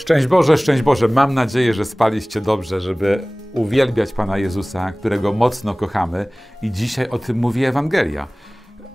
Szczęść Boże, szczęść Boże. Mam nadzieję, że spaliście dobrze, żeby uwielbiać Pana Jezusa, którego mocno kochamy. I dzisiaj o tym mówi Ewangelia.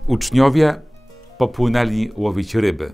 Uczniowie popłynęli łowić ryby.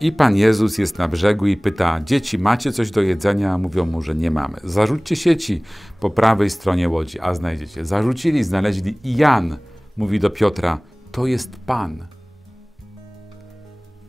I Pan Jezus jest na brzegu i pyta: Dzieci, macie coś do jedzenia? Mówią mu, że nie mamy. Zarzućcie sieci po prawej stronie łodzi, a znajdziecie. Zarzucili, znaleźli. I Jan mówi do Piotra: To jest Pan.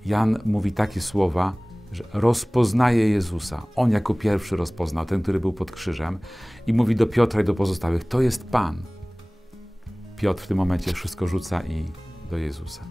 Jan mówi takie słowa, że rozpoznaje Jezusa. On jako pierwszy rozpoznał, ten, który był pod krzyżem, i mówi do Piotra i do pozostałych: To jest Pan. Piotr w tym momencie wszystko rzuca i do Jezusa.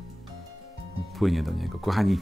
Płynie do niego. Kochani,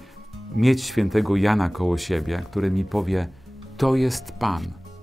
mieć świętego Jana koło siebie, który mi powie: To jest Pan,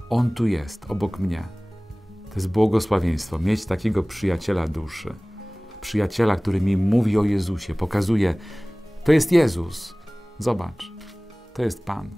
on tu jest, obok mnie. To jest błogosławieństwo. Mieć takiego przyjaciela duszy, przyjaciela, który mi mówi o Jezusie, pokazuje: To jest Jezus. Zobacz, to jest Pan.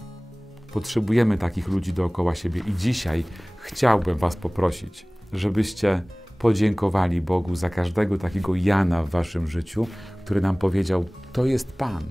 Potrzebujemy takich ludzi dookoła siebie i dzisiaj chciałbym Was poprosić, żebyście podziękowali Bogu za każdego takiego Jana w Waszym życiu, który nam powiedział: To jest Pan,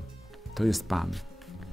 to jest Pan.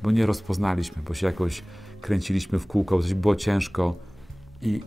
Bo nie rozpoznaliśmy, bo się jakoś kręciliśmy w kółko, coś było ciężko i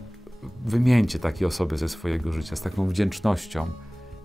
wymieńcie takie osoby ze swojego życia z taką wdzięcznością.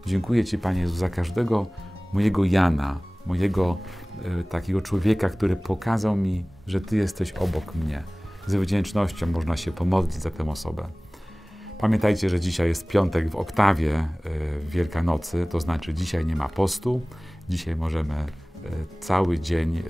Dziękuję Ci, Panie Jezu, za każdego mojego Jana, mojego y, takiego człowieka, który pokazał mi, że Ty jesteś obok mnie. Z wdzięcznością można się pomodlić za tę osobę. Pamiętajcie, że dzisiaj jest piątek w oktawie y, Wielkanocy, to znaczy dzisiaj nie ma postu, dzisiaj możemy y, cały dzień,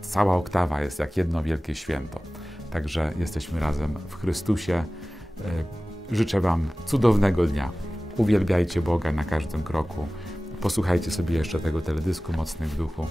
cała oktawa jest jak jedno wielkie święto. Także jesteśmy razem w Chrystusie. Życzę Wam cudownego dnia. Uwielbiajcie Boga na każdym kroku. Posłuchajcie sobie jeszcze tego teledysku Mocny w Duchu,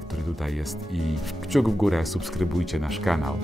który tutaj jest i kciuk w górę, subskrybujcie nasz kanał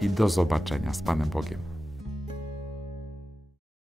i do zobaczenia z Panem Bogiem.